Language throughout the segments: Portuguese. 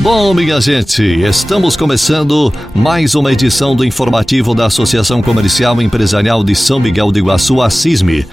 Bom, minha gente, estamos começando mais uma edição do informativo da Associação Comercial Empresarial de São Miguel do Iguaçu, a CISME.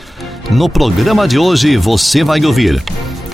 No programa de hoje você vai ouvir.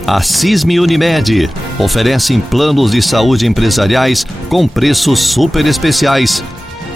A CISME Unimed oferece planos de saúde empresariais com preços super especiais.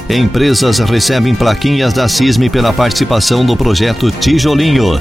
Empresas recebem plaquinhas da CISME pela participação no projeto Tijolinho.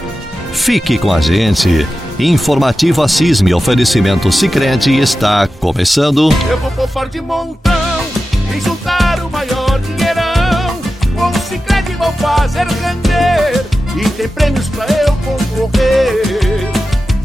Fique com a gente. Informativo Assisme, oferecimento Sicredi está começando. Eu vou poupar de montão e juntar o maior dinheirão. Com o Sicredi vou fazer render e tem prêmios pra eu concorrer.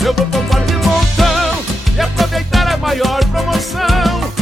Eu vou poupar de montão e aproveitar a maior promoção.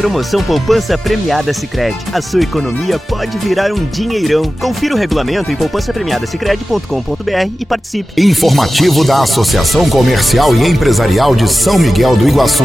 Promoção Poupança Premiada Sicredi. A sua economia pode virar um dinheirão. Confira o regulamento em poupancapremiadasicredi.com.br e participe. Informativo da Associação Comercial e Empresarial de São Miguel do Iguaçu.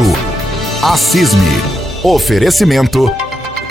A. Oferecimento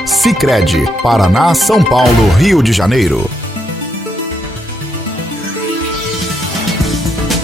Sicredi, Paraná, São Paulo, Rio de Janeiro.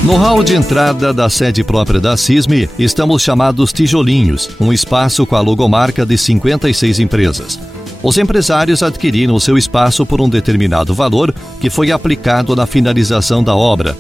No hall de entrada da sede própria da CISME, estamos chamados Tijolinhos, um espaço com a logomarca de 56 empresas. Os empresários adquiriram seu espaço por um determinado valor que foi aplicado na finalização da obra.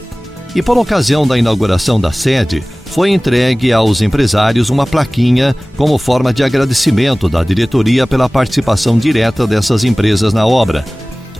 E por ocasião da inauguração da sede, foi entregue aos empresários uma plaquinha como forma de agradecimento da diretoria pela participação direta dessas empresas na obra.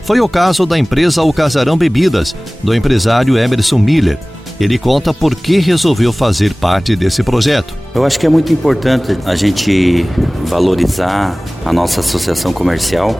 Foi o caso da empresa O Casarão Bebidas, do empresário Emerson Miller, ele conta por que resolveu fazer parte desse projeto. Eu acho que é muito importante a gente valorizar a nossa associação comercial,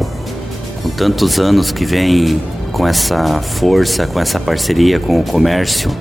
com tantos anos que vem com essa força, com essa parceria com o comércio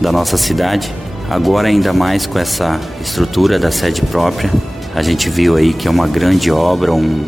da nossa cidade. Agora, ainda mais com essa estrutura da sede própria, a gente viu aí que é uma grande obra, um,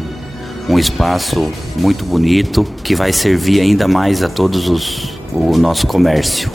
um espaço muito bonito que vai servir ainda mais a todos os o nosso comércio.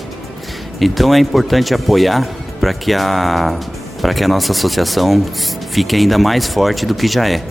Então é importante apoiar para que a para que a nossa associação fique ainda mais forte do que já é.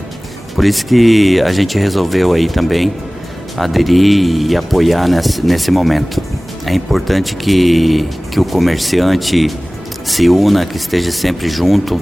Por isso que a gente resolveu aí também aderir e apoiar nesse, nesse momento. É importante que, que o comerciante se una, que esteja sempre junto,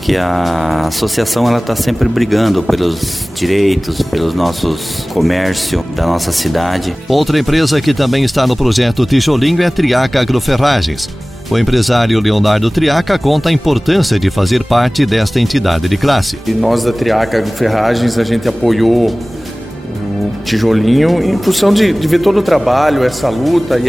que a associação ela está sempre brigando pelos direitos, pelos nossos comércio da nossa cidade. Outra empresa que também está no projeto Tijolinho é a Triaca Agroferragens. O empresário Leonardo Triaca conta a importância de fazer parte desta entidade de classe. E nós da Triaca Agroferragens a gente apoiou o tijolinho em função de, de ver todo o trabalho, essa luta e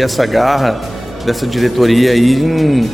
essa garra dessa diretoria aí em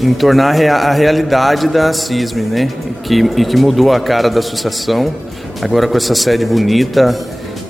em tornar a realidade da CISM, né? E que, e que mudou a cara da associação, agora com essa sede bonita,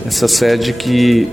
essa sede que,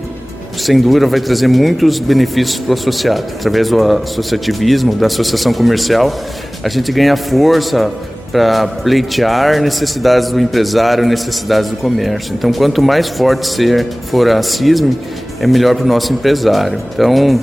sem dúvida, vai trazer muitos benefícios para o associado. Através do associativismo, da associação comercial, a gente ganha força para pleitear necessidades do empresário, necessidades do comércio. Então, quanto mais forte ser, for a CISM, é melhor para o nosso empresário. Então,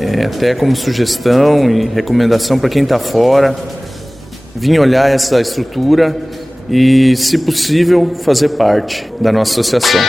é, até como sugestão e recomendação para quem está fora, vir olhar essa estrutura e, se possível, fazer parte da nossa associação.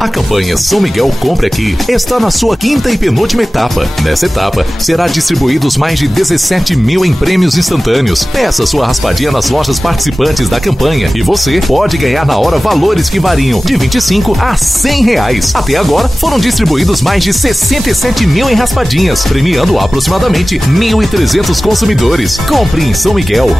A campanha São Miguel Compre Aqui está na sua quinta e penúltima etapa. Nessa etapa, será distribuídos mais de 17 mil em prêmios instantâneos. Peça sua raspadinha nas lojas participantes da campanha e você pode ganhar na hora valores que variam de 25 a 100 reais. Até agora, foram distribuídos mais de 67 mil em raspadinhas, premiando aproximadamente 1.300 consumidores. Compre em São Miguel.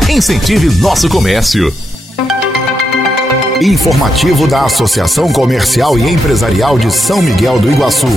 Incentive nosso comércio. Informativo da Associação Comercial e Empresarial de São Miguel do Iguaçu.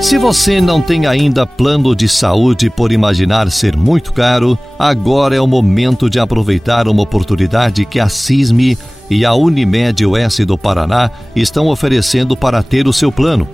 Se você não tem ainda plano de saúde por imaginar ser muito caro, agora é o momento de aproveitar uma oportunidade que a CISME e a Unimed Oeste do Paraná estão oferecendo para ter o seu plano.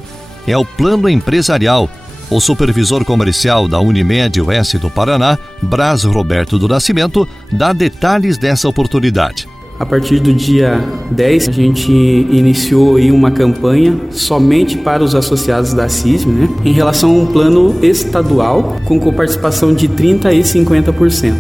É o Plano Empresarial O supervisor comercial da Unimed Oeste do Paraná, Braz Roberto do Nascimento, dá detalhes dessa oportunidade. A partir do dia 10, a gente iniciou aí uma campanha somente para os associados da CISM, né, em relação a um plano estadual com coparticipação de 30% e 50%.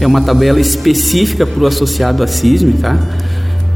É uma tabela específica para o associado à CISM, tá?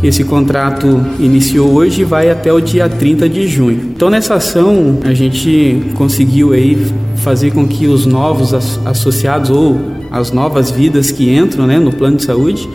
Esse contrato iniciou hoje e vai até o dia 30 de junho. Então nessa ação a gente conseguiu aí fazer com que os novos associados ou as novas vidas que entram né, no plano de saúde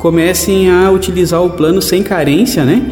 comecem a utilizar o plano sem carência, né,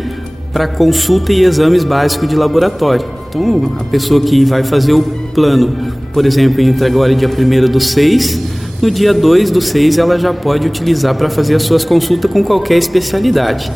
para consulta e exames básicos de laboratório. Então a pessoa que vai fazer o plano, por exemplo, entra agora dia 1 do 6 no dia 2 do 6, ela já pode utilizar para fazer as suas consultas com qualquer especialidade.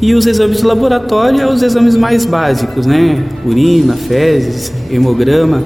E os exames de laboratório são os exames mais básicos, né? Urina, fezes, hemograma.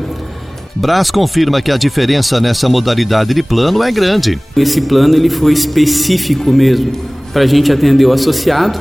Brás confirma que a diferença nessa modalidade de plano é grande. Esse plano ele foi específico mesmo para a gente atender o associado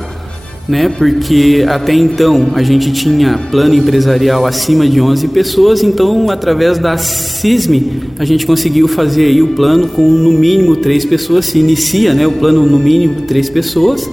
né? Porque até então a gente tinha plano empresarial acima de 11 pessoas, então através da CISME a gente conseguiu fazer aí o plano com no mínimo três pessoas, se inicia, né, o plano no mínimo três pessoas,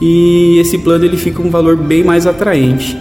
e esse plano ele fica um valor bem mais atraente,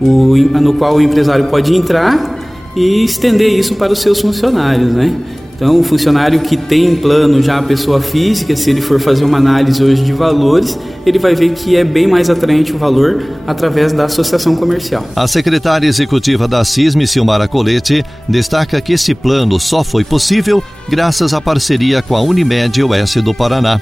o, no qual o empresário pode entrar e estender isso para os seus funcionários, né? Então, o funcionário que tem plano já a pessoa física, se ele for fazer uma análise hoje de valores, ele vai ver que é bem mais atraente o valor através da associação comercial. A secretária executiva da CISM, Silmara Colete, destaca que esse plano só foi possível graças à parceria com a Unimed Oeste do Paraná.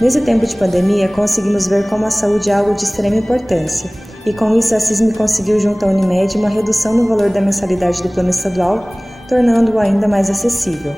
Nesse tempo de pandemia, conseguimos ver como a saúde é algo de extrema importância. E com isso, a CISM conseguiu, junto à Unimed, uma redução no valor da mensalidade do plano estadual, tornando-o ainda mais acessível.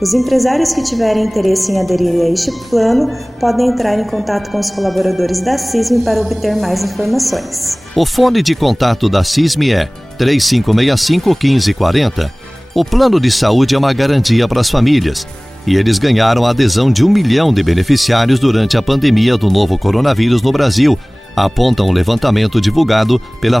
Os empresários que tiverem interesse em aderir a este plano podem entrar em contato com os colaboradores da CISM para obter mais informações. O fone de contato da CISM é 3565 1540. O plano de saúde é uma garantia para as famílias e eles ganharam a adesão de um milhão de beneficiários durante a pandemia do novo coronavírus no Brasil, aponta um levantamento divulgado pela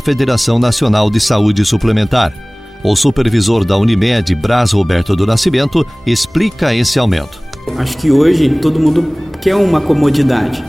Federação Nacional de Saúde Suplementar. O supervisor da Unimed, Braz Roberto do Nascimento, explica esse aumento. Acho que hoje todo mundo quer uma comodidade.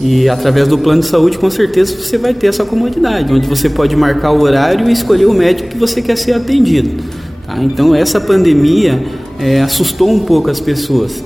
E através do plano de saúde, com certeza você vai ter essa comodidade, onde você pode marcar o horário e escolher o médico que você quer ser atendido. Tá? Então, essa pandemia é, assustou um pouco as pessoas.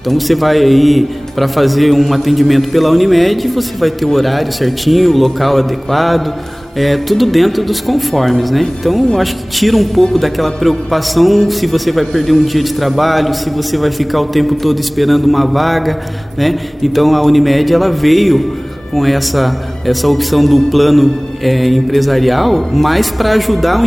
Então, você vai aí para fazer um atendimento pela Unimed, você vai ter o horário certinho, o local adequado, é, tudo dentro dos conformes, né? Então eu acho que tira um pouco daquela preocupação se você vai perder um dia de trabalho, se você vai ficar o tempo todo esperando uma vaga, né? Então a Unimed ela veio com essa, essa opção do plano é, empresarial, mais para ajudar o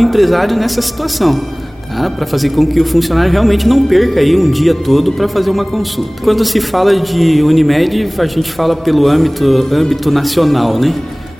empresário nessa situação. Tá? Para fazer com que o funcionário realmente não perca aí um dia todo para fazer uma consulta. Quando se fala de Unimed, a gente fala pelo âmbito, âmbito nacional, né?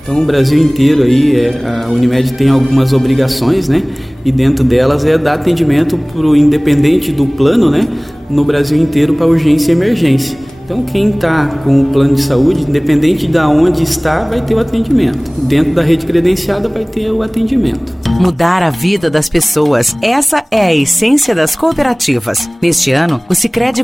Então, o Brasil inteiro aí, é, a Unimed tem algumas obrigações, né? E dentro delas é dar atendimento para o independente do plano, né? No Brasil inteiro para urgência e emergência. Então, quem está com o plano de saúde, independente de onde está, vai ter o atendimento. Dentro da rede credenciada, vai ter o atendimento. Mudar a vida das pessoas. Essa é a essência das cooperativas. Neste ano, o Sicredi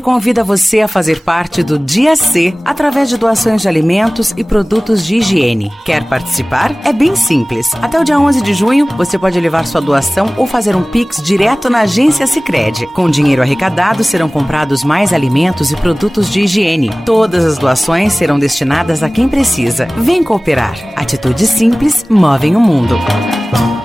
convida você a fazer parte do Dia C através de doações de alimentos e produtos de higiene. Quer participar? É bem simples. Até o dia 11 de junho, você pode levar sua doação ou fazer um Pix direto na agência Sicredi. Com dinheiro arrecadado, serão comprados mais alimentos e produtos de higiene. Todas as doações serão destinadas a quem precisa. Vem cooperar. Atitudes simples movem o mundo.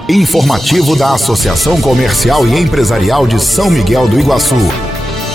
Informativo da Associação Comercial e Empresarial de São Miguel do Iguaçu.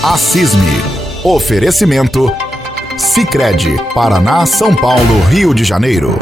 A. Oferecimento. Sicredi, Paraná, São Paulo, Rio de Janeiro.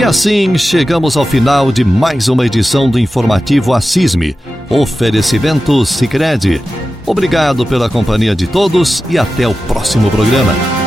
E assim chegamos ao final de mais uma edição do informativo Assisme. Oferecimento Sicredi. Obrigado pela companhia de todos e até o próximo programa.